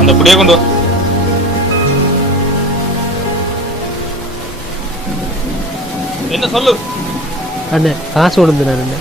அந்த புடிய கொண்டு வா. என்ன சொல்லு? அண்ணே காசு கொண்டு நான் அண்ணே.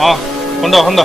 ஆ கொண்டு கொண்டு.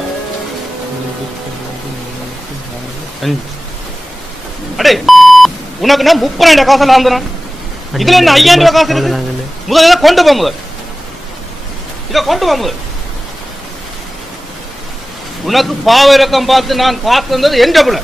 அடே உனக்கு நான் முப்பதாயிரம் காசு எல்லாம் வந்தனா இதுல என்ன ஐயாயிரம் ரூபாய் காசு இருக்கு முதல்ல கொண்டு போ முதல் இதை கொண்டு போ முதல் உனக்கு பாவ இறக்கம் பார்த்து நான் பார்த்து வந்தது எந்த பிள்ளை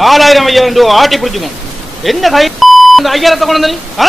நாலாயிரம் ஐயாயிரம் ரூபாய் ஆட்டி பிடிச்சுக்கணும் என்ன கை அந்த ஐயாயிரத்தை கொண்டு வந்த நீ? ஆ?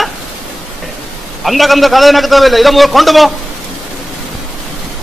அந்த கந்த கதை எனக்கு தேவையில்லை. இதை முதல் கொண்டு போ.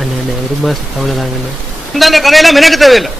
அண்ணே ஒரு மாசம் தவணை தாங்க அண்ணே. இந்த அந்த கதையெல்லாம் எனக்கு தேவையில்லை.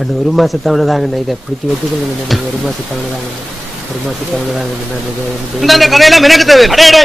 அண்ணே ஒரு மாசம் தவணை தாங்க அண்ணே. இதை பிடிச்சி வச்சுக்கொள்ளுங்க ஒரு மாசம் தவணை தாங்க அண்ணே. ஒரு மாசம் தவணை தாங்க அண்ணே நான் இதை வந்து இந்த அந்த கதையெல்லாம் எனக்கு தேவையில்லை.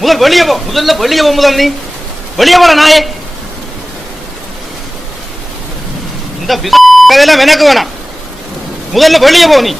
முதல் வெளியே போ. முதல்ல வெளியே போ முதல் நீ. வெளியே போற நாயே. இந்த கதையெல்லாம் எனக்கு வேணாம். முதல்ல வெளியே போ நீ.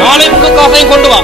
நாளை முழு காசையும் கொண்டு வா.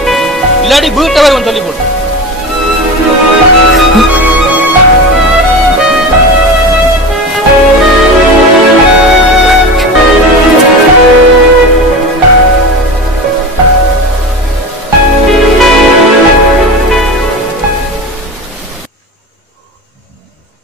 இல்லாட்டி வீட்டை வருவன் சொல்லி போட்டு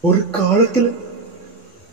ஒரு காலத்துல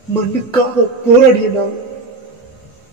மண்ணுக்காக போராடிய நான்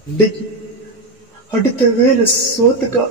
இன்னைக்கு அடுத்த வேலை சோத்துக்கா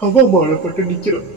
அவமானப்பட்டு நிக்கிறோம்.